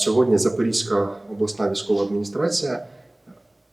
Сьогодні Запорізька обласна військова адміністрація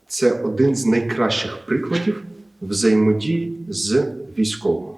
це один з найкращих прикладів взаємодії з військовими.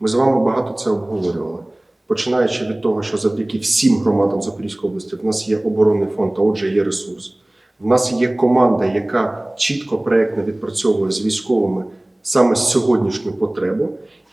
Ми з вами багато це обговорювали. Починаючи від того, що завдяки всім громадам Запорізької області в нас є оборонний фонд, а отже, є ресурс. В нас є команда, яка чітко проєктно відпрацьовує з військовими саме сьогоднішню потребу,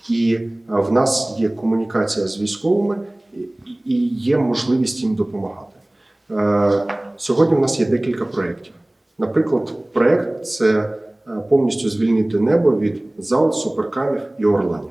і е, в нас є комунікація з військовими, і- і є можливість їм допомагати. Е, Сьогодні в нас є декілька проєктів. Наприклад, проєкт це е, повністю звільнити небо від зал, суперкамів і орланів.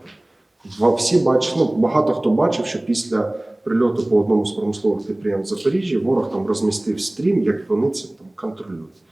Всі бачили, ну, багато хто бачив, що після прильоту по одному з промислових підприємств Запоріжжя ворог там розмістив стрім, як вони це там контролюють.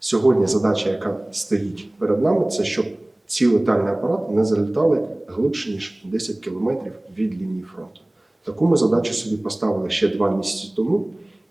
Сьогодні задача, яка стоїть перед нами, це щоб ці летальні апарати не залітали глибше ніж 10 кілометрів від лінії фронту. Таку ми задачу собі поставили ще два місяці тому,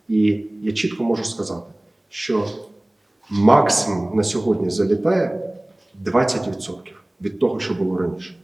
і я чітко можу сказати, що максимум на сьогодні залітає 20% від того, що було раніше.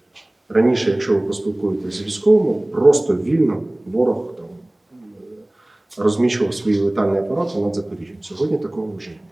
Раніше, якщо ви поспілкуєтеся з військовими, просто вільно ворог там е, розміщував свої летальні апарати над Запоріжжям. Сьогодні такого вже немає.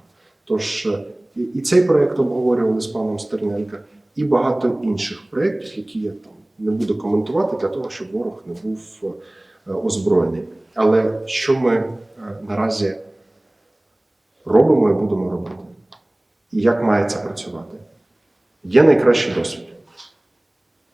Тож е, і, і цей проект обговорювали з паном Стерненко, і багато інших проєктів, які я там не буду коментувати для того, щоб ворог не був е, озброєний. Але що ми е, наразі робимо і будемо робити? І як має це працювати? Є найкращий досвід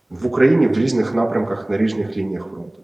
в Україні в різних напрямках на різних лініях фронту.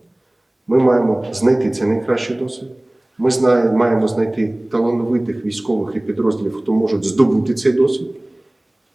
Ми маємо знайти цей найкращий досвід. Ми маємо знайти талановитих військових і підрозділів, хто можуть здобути цей досвід.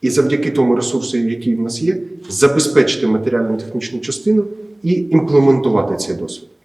І завдяки тому ресурсу, який в нас є, забезпечити матеріально-технічну частину і імплементувати цей досвід.